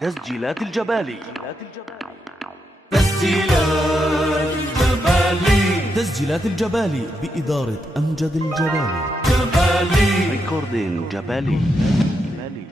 تسجيلات الجبالي. تسجيلات الجبالي. تسجيلات الجبالي بإدارة أمجد الجبالي. جبالي. ريكوردين جبالي. جبالي.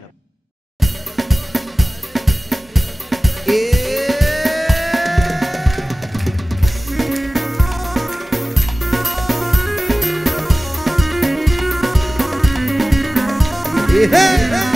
وشلون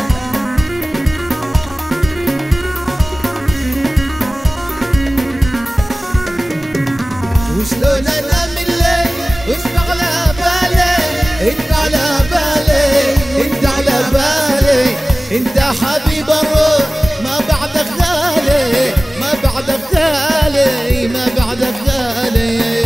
إنت على بالي إنت على بالي إنت حبيب الروح ما بعدك غالي ما بعدك غالي ما بعدك غالي.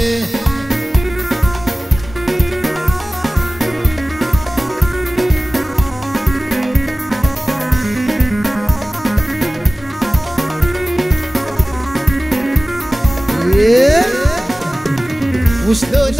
وشلون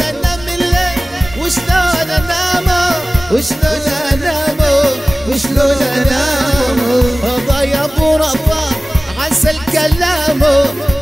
وشلون انام وشلون انام هذا يا أبو ربا عسى الكلام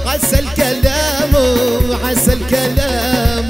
عسى الكلام عسى الكلام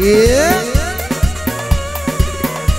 yeah.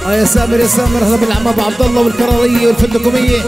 آه يا سامر يا سامر هلا بالعم أبو عبد الله والكراريه والفندقوميه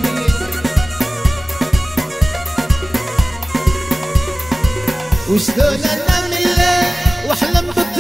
وشلون أنام واحلم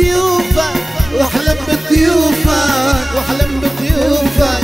بضيوفك واحلم بضيوفك واحلم بضيوفك.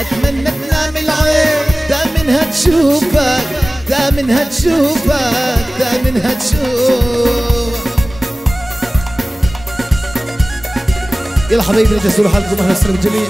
أتمنى تنام العين دامنها تشوفك دامنها تشوفك دامنها تشوفك يلا حبايبي نجسوا حالكم أهلا وسهلا بالجميع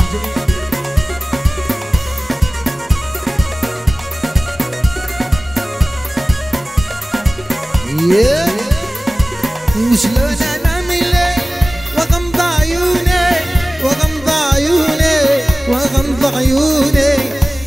Yeah.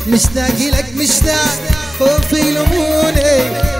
مشتاق لك مشتاق. خوفي يلوموني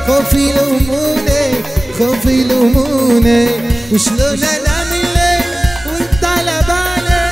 خوفي يلوموني خوفي يلوموني وشلون أنام الليل؟ وانت على بالي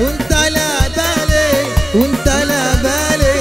وانت على بالي وانت على بالي.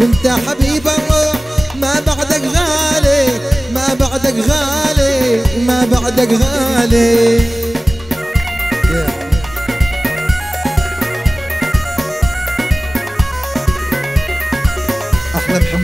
وانت حبيب الروح ما بعدك غالي ما بعدك غالي ما بعدك غالي.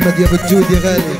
محمد يا يا غالي.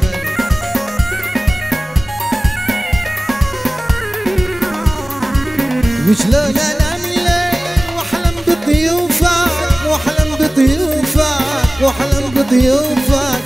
وشلون انام الليل واحلم بضيوفك واحلم بضيوفك واحلم بضيوفك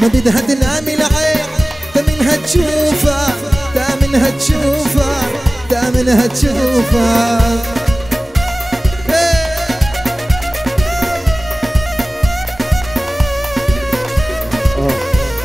ما بدها تنام العين تا منها تشوفك تا منها تشوفك تا منها تشوفك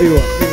everyone.